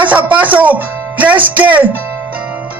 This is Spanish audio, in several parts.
paso a paso. ¿Crees que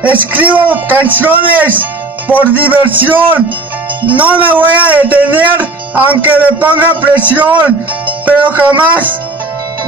escribo canciones por diversión? No me voy a detener aunque me ponga presión, pero jamás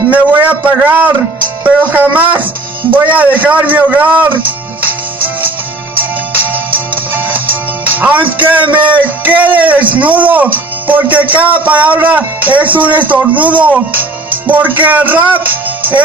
me voy a pagar, pero jamás voy a dejar mi hogar. Aunque me quede desnudo, porque cada palabra es un estornudo, porque el rap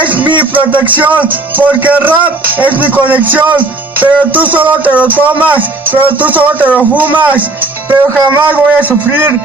es mi protección, porque rap es mi conexión, pero tú solo te lo tomas, pero tú solo te lo fumas, pero jamás voy a sufrir,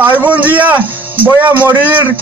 algún día voy a morir.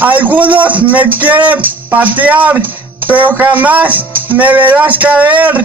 Algunos me quieren patear, pero jamás me verás caer,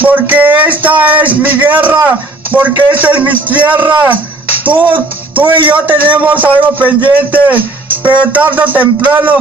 porque esta es mi guerra, porque esta es mi tierra. Tú, tú y yo tenemos algo pendiente, pero tarde o temprano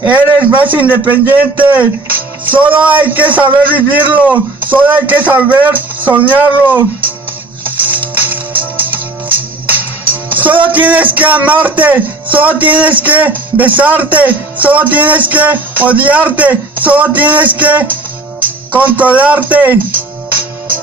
eres más independiente. Solo hay que saber vivirlo, solo hay que saber soñarlo. Solo tienes que amarte, solo tienes que besarte, solo tienes que odiarte, solo tienes que controlarte.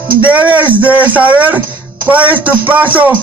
Debes de saber cuál es tu paso,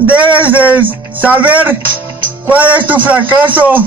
debes de saber cuál es tu fracaso.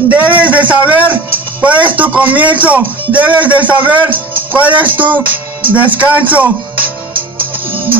Debes de saber cuál es tu comienzo, debes de saber cuál es tu descanso.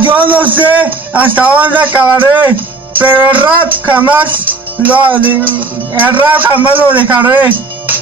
Yo no sé hasta dónde acabaré, pero el rap jamás lo, el rap jamás lo dejaré,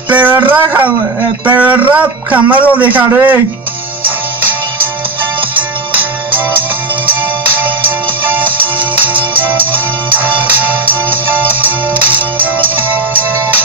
pero el rap, eh, pero el rap jamás lo dejaré.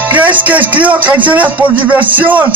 ¿Crees que escribo canciones por diversión?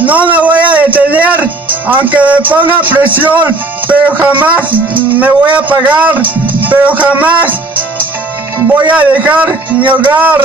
No me voy a detener, aunque me ponga presión, pero jamás me voy a pagar, pero jamás voy a dejar mi hogar.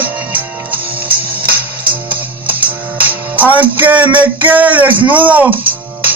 Aunque me quede desnudo,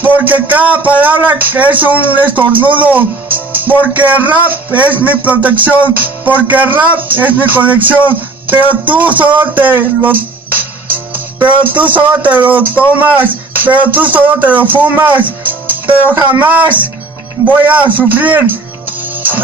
porque cada palabra es un estornudo, porque rap es mi protección, porque rap es mi conexión, pero tú solo te lo pero tú solo te lo tomas, pero tú solo te lo fumas, pero jamás voy a sufrir.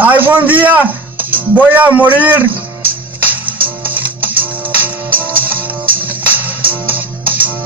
Algún día voy a morir.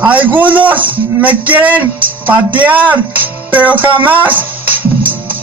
Algunos me quieren patear, pero jamás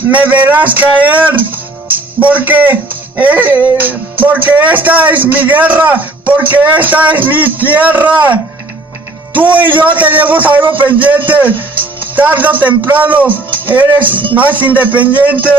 me verás caer, porque eh, porque esta es mi guerra, porque esta es mi tierra. Tú y yo tenemos algo pendiente. Tarde o temprano eres más independiente.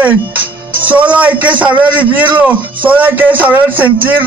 Solo hay que saber vivirlo. Solo hay que saber sentir,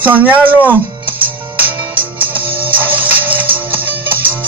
soñarlo.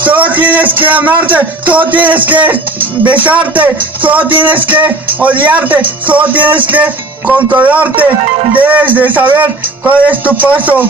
Solo tienes que amarte, solo tienes que besarte, solo tienes que odiarte, solo tienes que controlarte. Debes de saber cuál es tu paso.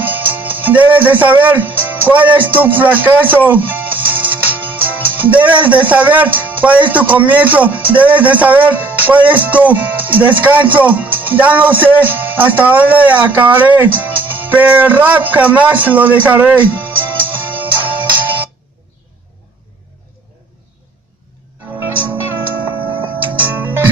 Debes de saber cuál es tu fracaso. Debes de saber cuál es tu comienzo. Debes de saber cuál es tu descanso. Ya no sé hasta dónde acabaré, pero rap jamás lo dejaré.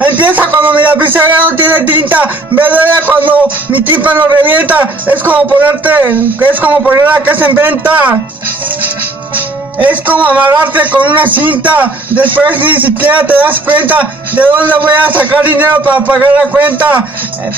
Empieza cuando mi lapicera no tiene tinta, duele cuando mi tímpano revienta, es como ponerte, es como poner la casa en venta. Es como amarrarte con una cinta, después ni siquiera te das cuenta de dónde voy a sacar dinero para pagar la cuenta,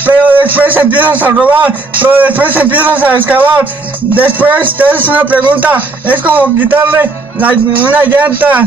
pero después empiezas a robar, pero después empiezas a excavar, después te haces una pregunta, es como quitarle una llanta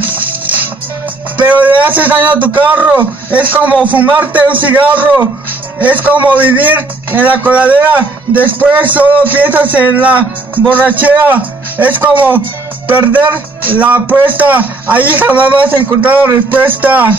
pero le haces daño a tu carro. Es como fumarte un cigarro. Es como vivir en la coladera. Después solo piensas en la borrachera. Es como perder la apuesta. Ahí jamás vas a encontrar respuesta.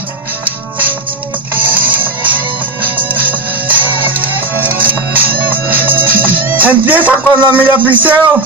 Empieza cuando mi lapicero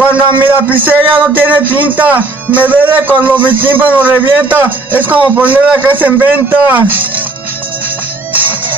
cuando mi lapicero ya no tiene tinta, Me duele cuando mi tímpano revienta. Es como poner la casa en venta.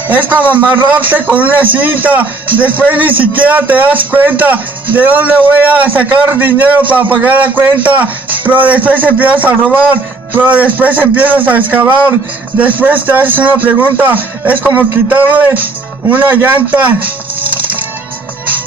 Es como amarrarte con una cinta. Después ni siquiera te das cuenta de dónde voy a sacar dinero para pagar la cuenta. Pero después empiezas a robar. Pero después empiezas a excavar. Después te haces una pregunta. Es como quitarle una llanta.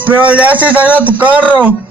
Pero le haces daño a tu carro.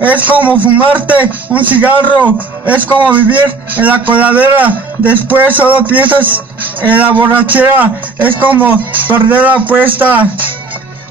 Es como fumarte un cigarro. Es como vivir en la coladera. Después solo piensas en la borrachera. Es como perder la apuesta.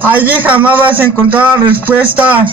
Allí jamás vas a encontrar la respuesta.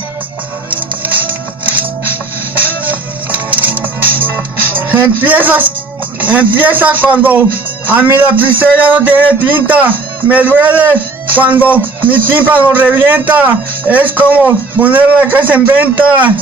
Empiezas, empieza cuando a mi lapicera no tiene tinta. Me duele cuando mi tímpano revienta. Es como poner la casa en venta.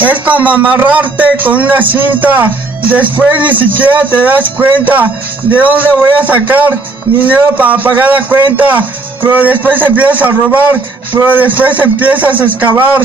Es como amarrarte con una cinta. Después ni siquiera te das cuenta de dónde voy a sacar dinero para pagar la cuenta. Pero después empiezas a robar. Pero después empiezas a excavar.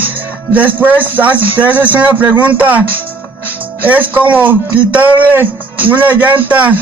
Después te haces una pregunta. Es como quitarle una llanta.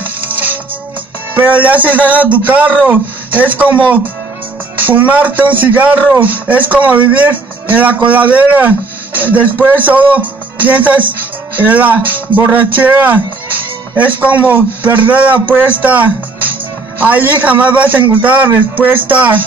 Pero le haces daño a tu carro. Es como fumarte un cigarro. Es como vivir en la coladera. Después solo piensas en la borrachera. Es como perder la apuesta. Allí jamás vas a encontrar la respuesta.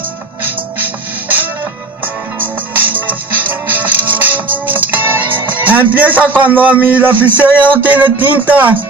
Empieza cuando mi lapicera no tiene tinta.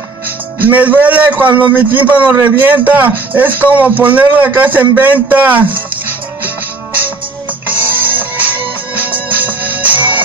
Me duele cuando mi tímpano revienta. Es como poner la casa en venta.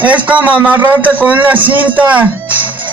Es como amarrarte con una cinta.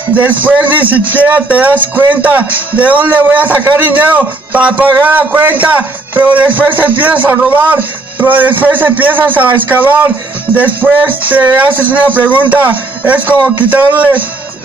Después ni siquiera te das cuenta de dónde voy a sacar dinero para pagar la cuenta. Pero después empiezas a robar. Pero después empiezas a excavar. Después te haces una pregunta. Es como quitarle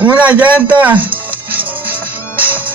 una llanta.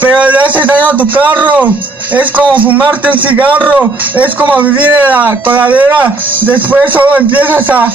Pero le haces daño a tu carro. Es como fumarte un cigarro. Es como vivir en la coladera. Después solo empiezas a...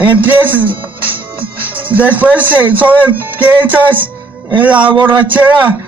Empiezas... Después solo piensas en la borrachera.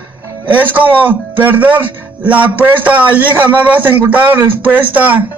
Es como perder la apuesta. Allí jamás vas a encontrar la respuesta.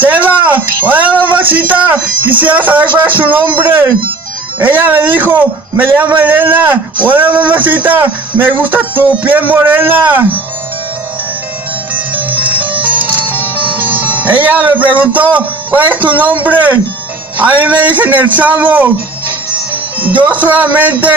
Tema, hola mamacita, quisiera saber cuál es su nombre. Ella me dijo, me llamo Elena. Hola mamacita, me gusta tu piel morena. Ella me preguntó, ¿cuál es tu nombre? A mí me dicen el Samo. Yo solamente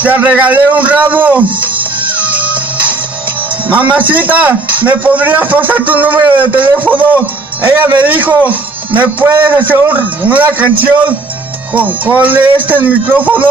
te regalé un ramo. Mamacita, ¿me podrías pasar tu número de teléfono? Ella me dijo, ¿me puedes hacer una canción con, con este micrófono?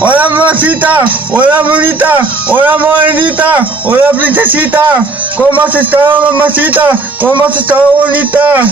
Hola mamacita, hola bonita, hola morenita, hola princesita, ¿cómo has estado mamacita? ¿Cómo has estado bonita?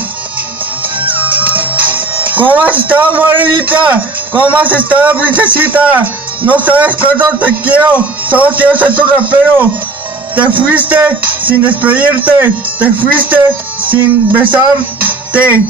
¿Cómo has estado morenita? ¿Cómo has estado princesita? No sabes cuánto te quiero, solo quiero ser tu rapero. Te fuiste sin despedirte, te fuiste sin besarte.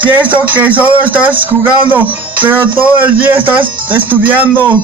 Pienso que solo estás jugando, pero todo el día estás estudiando.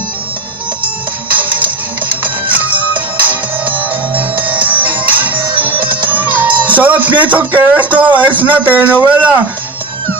Solo pienso que esto es una telenovela.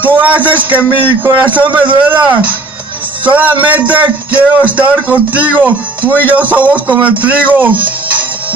Tú haces que mi corazón me duela. Solamente quiero estar contigo. Tú y yo somos como el trigo.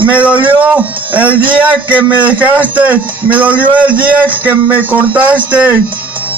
Me dolió el día que me dejaste, me dolió el día que me cortaste.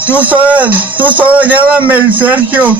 Tú solo, tú solo llámame el Sergio,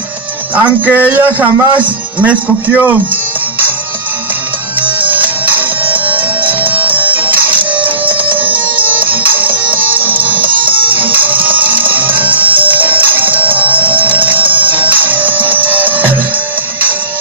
aunque ella jamás me escogió.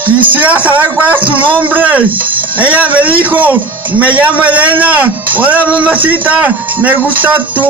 Quisiera saber cuál es tu nombre. Ella me dijo, me llamo Elena. Hola mamacita, me gusta tu,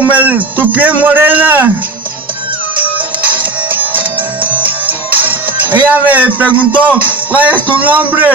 tu piel morena. Ella me preguntó, ¿cuál es tu nombre?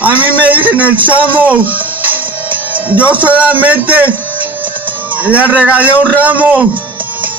A mí me dicen el Samo. Yo solamente le regalé un ramo.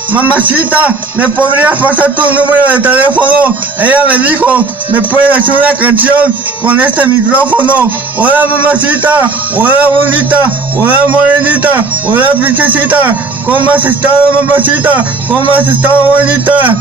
Mamacita, ¿me podrías pasar tu número de teléfono? Ella me dijo, ¿me puedes hacer una canción con este micrófono? Hola mamacita, hola bonita, hola morenita, hola princesita, ¿cómo has estado mamacita? ¿Cómo has estado bonita?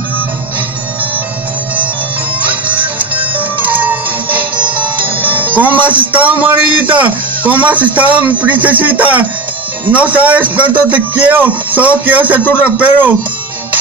¿Cómo has estado morenita? ¿Cómo has estado princesita? No sabes cuánto te quiero, solo quiero ser tu rapero.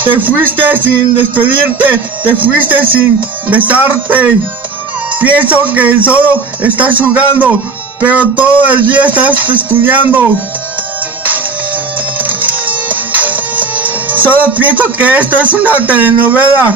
Te fuiste sin despedirte, te fuiste sin besarte. Pienso que solo estás jugando, pero todo el día estás estudiando. Solo pienso que esto es una telenovela.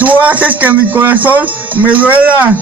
Tú haces que mi corazón me duela.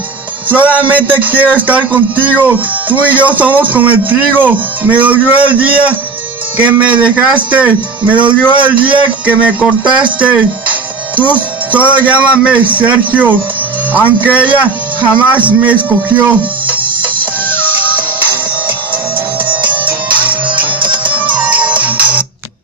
Solamente quiero estar contigo. Tú y yo somos como el trigo. Me dolió el día que me dejaste. Me dolió el día que me cortaste. Tú solo llámame Sergio. Aunque ella jamás me escogió.